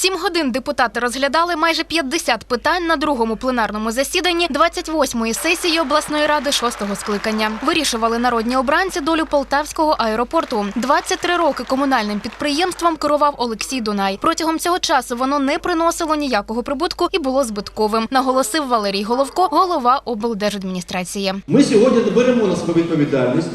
Сім годин депутати розглядали майже 50 питань на другому пленарному засіданні 28-ї сесії обласної ради шостого скликання. Вирішували народні обранці долю полтавського аеропорту. 23 роки комунальним підприємством керував Олексій Дунай. Протягом цього часу воно не приносило ніякого прибутку і було збитковим. Наголосив Валерій Головко, голова облдержадміністрації. Ми сьогодні беремо на себе відповідальність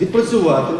відпрацювати,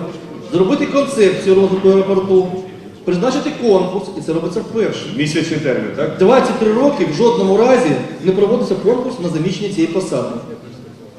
зробити концепцію розвитку аеропорту, призначити конкурс, і це робиться вперше. Місячний термін, так? 23 роки в жодному разі не проводився конкурс на заміщення цієї посади.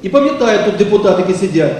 І пам'ятають тут депутати, які сидять.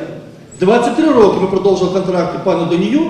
23 роки ми продовжили контракти пану Донію,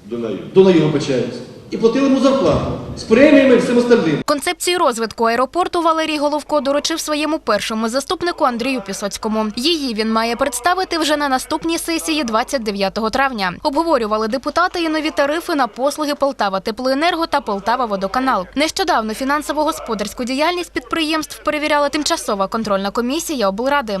Дунаю. Донаю вибачаюсь, і платили йому зарплату з преміями і всім остальним. Концепцію розвитку аеропорту Валерій Головко доручив своєму першому заступнику Андрію Пісоцькому. Її він має представити вже на наступній сесії 29 травня. Обговорювали депутати і нові тарифи на послуги Полтава Теплоенерго та Полтава Водоканал. Нещодавно фінансово-господарську діяльність підприємств перевіряла тимчасова контрольна комісія облради.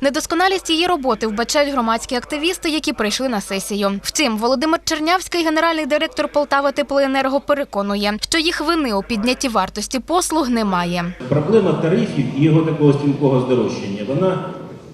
Недосконалість її роботи вбачають громадські активісти, які прийшли на сесію. Втім, Володимир Чернявський, генеральний директор Полтава Теплоенерго, переконує, що їх вини у піднятті вартості послуг немає. Проблема тарифів і його такого стрімкого здорожчання, вона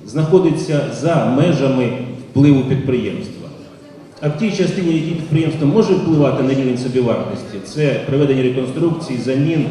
знаходиться за межами впливу підприємства. А в тій частині, які підприємство може впливати на рівень собівартості, це проведення реконструкцій, замін,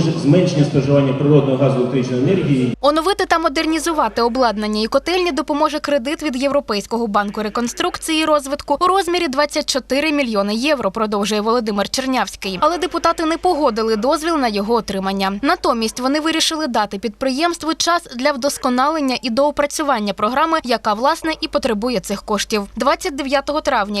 зменшення споживання природного газу електричної енергії Оновити та модернізувати обладнання і котельні допоможе кредит від Європейського банку реконструкції і розвитку у розмірі 24 мільйони євро. Продовжує Володимир Чернявський. Але депутати не погодили дозвіл на його отримання. Натомість вони вирішили дати підприємству час для вдосконалення і доопрацювання програми, яка власне і потребує цих коштів. 29 травня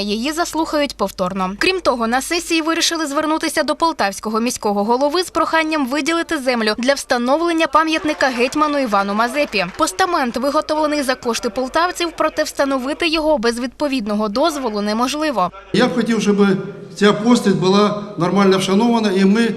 її заслухають повторно. Крім того, на сесії вирішили звернутися до полтавського міського голови з проханням виділити землю для встановлення пам'ятника гетьману Івану Мазепі. Постамент виготовлений за кошти полтавців, проте встановити його без відповідного дозволу неможливо. Я б хотів, щоб ця постать була нормально вшанована і ми е,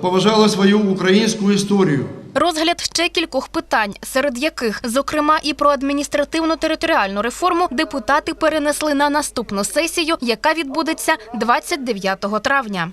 поважали свою українську історію. Розгляд ще кількох питань, серед яких, зокрема, і про адміністративно-територіальну реформу, депутати перенесли на наступну сесію, яка відбудеться 29 травня.